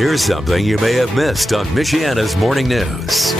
Here's something you may have missed on Michiana's Morning News.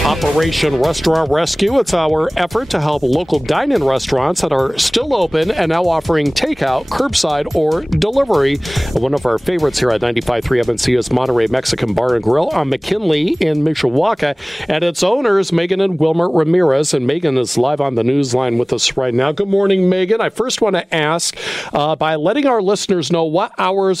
Operation Restaurant Rescue. It's our effort to help local dine in restaurants that are still open and now offering takeout, curbside, or delivery. One of our favorites here at 95.3 MNC is Monterey Mexican Bar and Grill on McKinley in Mishawaka. And its owners, Megan and Wilmer Ramirez. And Megan is live on the news line with us right now. Good morning, Megan. I first want to ask uh, by letting our listeners know what hours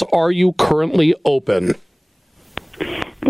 are you currently open?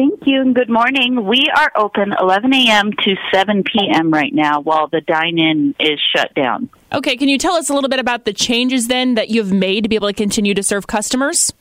Thank you and good morning. We are open 11 a.m. to 7 p.m. right now while the dine in is shut down. Okay, can you tell us a little bit about the changes then that you've made to be able to continue to serve customers?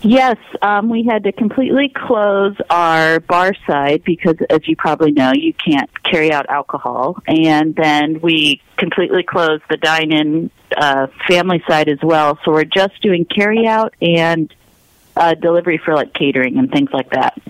Yes, um, we had to completely close our bar side because, as you probably know, you can't carry out alcohol. And then we completely closed the dine in uh, family side as well. So we're just doing carry out and uh, delivery for like catering and things like that.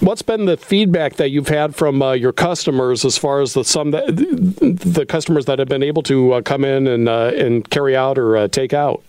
What's been the feedback that you've had from uh, your customers as far as the some that, the customers that have been able to uh, come in and uh, and carry out or uh, take out?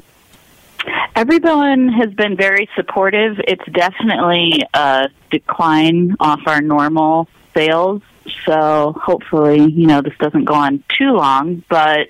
Everyone has been very supportive. It's definitely a decline off our normal sales. So hopefully, you know, this doesn't go on too long, but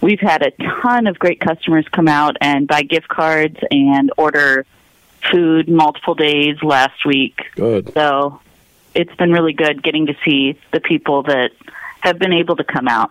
we've had a ton of great customers come out and buy gift cards and order food multiple days last week. Good. So it's been really good getting to see the people that have been able to come out.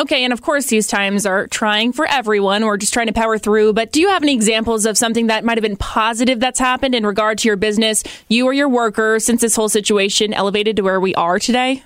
Okay, and of course, these times are trying for everyone. We're just trying to power through. But do you have any examples of something that might have been positive that's happened in regard to your business, you or your worker, since this whole situation elevated to where we are today?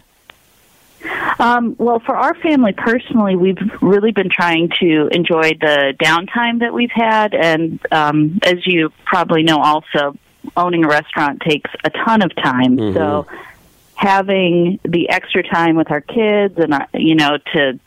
Um, well, for our family personally, we've really been trying to enjoy the downtime that we've had. And um, as you probably know, also, owning a restaurant takes a ton of time. Mm-hmm. So having the extra time with our kids and, our, you know, to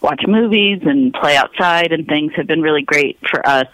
watch movies and play outside and things have been really great for us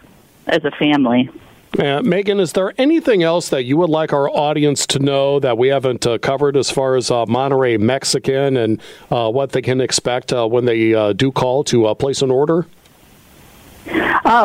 as a family. Uh, Megan, is there anything else that you would like our audience to know that we haven't uh, covered as far as uh, Monterey Mexican and uh, what they can expect uh, when they uh, do call to place an order?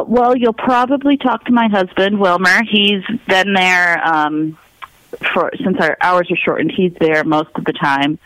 well, you'll probably talk to my husband, Wilmer. He's been there um, for since our hours are shortened. He's there most of the time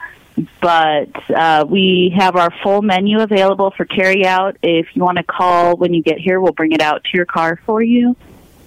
but uh, we have our full menu available for carry out. If you want to call when you get here, we'll bring it out to your car for you.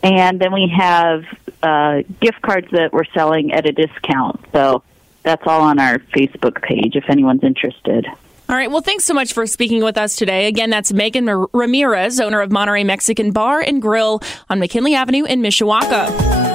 And then we have uh, gift cards that we're selling at a discount. So that's all on our Facebook page if anyone's interested. All right. Well, thanks so much for speaking with us today. Again, that's Megan Ramirez, owner of Monterey Mexican Bar and Grill on McKinley Avenue in Mishawaka.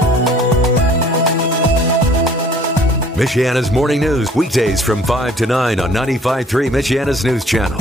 Michiana's Morning News, weekdays from 5 to 9 on 95.3 Michiana's News Channel.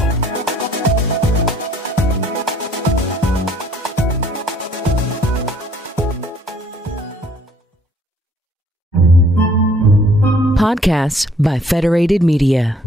Podcasts by Federated Media.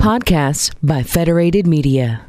Podcasts by Federated Media.